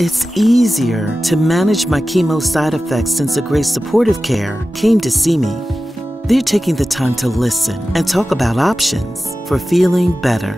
It's easier to manage my chemo side effects since Agrace Supportive Care came to see me. They're taking the time to listen and talk about options for feeling better.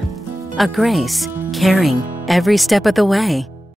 Agrace, caring every step of the way.